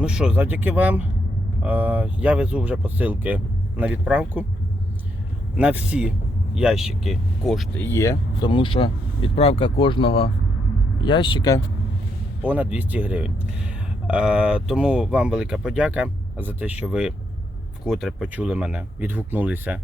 Ну що, завдяки вам е, я везу вже посилки на відправку. На всі ящики кошти є, тому що відправка кожного ящика понад 200 гривень. Е, тому вам велика подяка за те, що ви вкотре почули мене, відгукнулися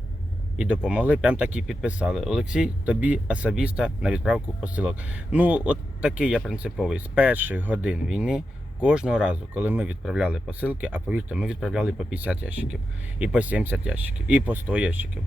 і допомогли. Прям так і підписали. Олексій, тобі особисто на відправку посилок. Ну, от такий я принциповий. З перших годин війни кожного разу, коли ми відправляли посилки, а повірте, ми відправляли по 50 ящиків, і по 70 ящиків, і по 100 ящиків.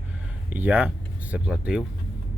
Я все платив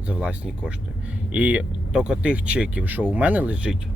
за власні кошти. І тільки тих чеків, що у мене лежить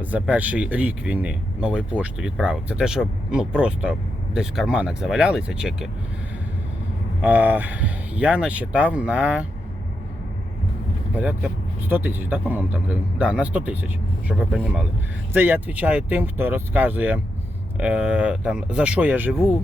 за перший рік війни нової пошти відправок, це те, що ну, просто десь в карманах завалялися чеки. А, я насчитав на порядка 100 тисяч, да, по-моєму, там гривень? Да, на 100 тисяч, щоб ви розуміли. Це я відповідаю тим, хто розказує, е, там, за що я живу,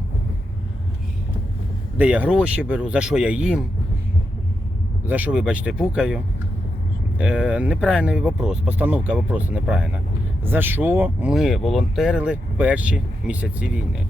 де я гроші беру, за що я їм, за що, вибачте, пукаю. Е, неправильний вопрос, постановка вопросу неправильна. За що ми волонтерили перші місяці війни?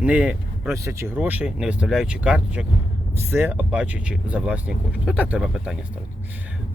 Не просячи грошей, не виставляючи карточок, все оплачуючи за власні кошти. Отак треба питання ставити.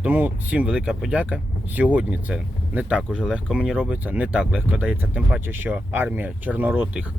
Тому всім велика подяка. Сьогодні це не так уже легко мені робиться, не так легко дається, тим паче, що армія чорноротих,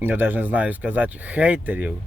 я навіть не знаю сказати, хейтерів,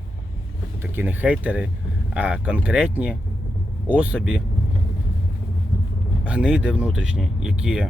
такі не хейтери, а конкретні особі, гниди внутрішні, які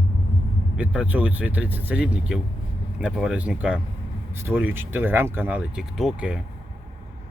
відпрацьовують свої 30 царівників на Поворознюка, створюючи телеграм-канали, тіктоки.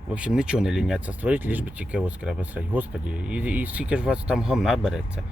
В общем, нічого не ліняться створити, ліж би тільки оскара обосрать. Господі, і, і скільки ж у вас там гомна береться,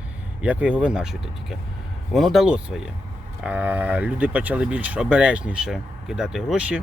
як ви його винашуєте тільки. Воно дало своє. А люди почали більш обережніше кидати гроші,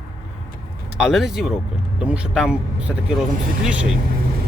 але не з Європи, тому що там все-таки розум світліший,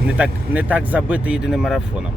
не так, не так забитий єдиним марафоном.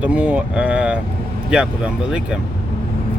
Тому е, дякую вам велике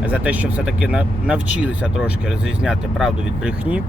за те, що все-таки навчилися трошки розрізняти правду від брехні.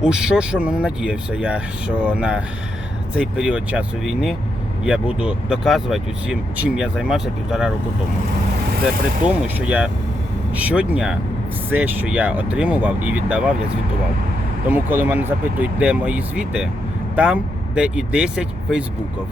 У що що не надіявся я, що на цей період часу війни я буду доказувати усім, чим я займався півтора року тому. Це при тому, що я щодня все, що я отримував і віддавав, я звітував. Тому, коли мене запитують, де мої звіти, там, де і 10 фейсбуків.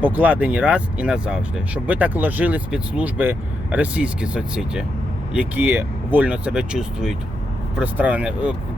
Покладені раз і назавжди. Щоб ви так ложили спецслужби російські соцсеті, які вольно себе чувствують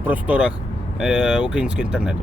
просторах е, українського інтернету.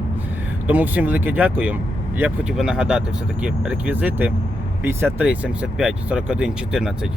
Тому всім велике дякую. Я б хотів би нагадати все-таки реквізити 53 75 41 14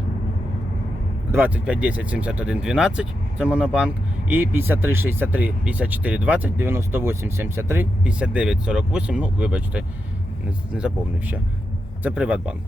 25 10 71 12 це Монобанк. І 53 63 54 20 98 73 59 48. Ну, вибачте, не запомнив ще. Це Приватбанк.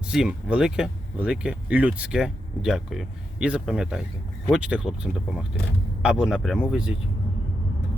Всім велике, велике, людське дякую. І запам'ятайте, хочете хлопцям допомогти? Або напряму везіть,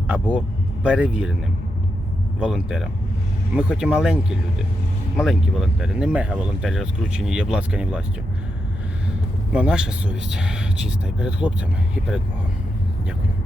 або перевіреним волонтерам. Ми хоч і маленькі люди, маленькі волонтери, не мега-волонтери, розкручені і обласкані властю. Але наша совість чиста і перед хлопцями, і перед Богом. Дякую.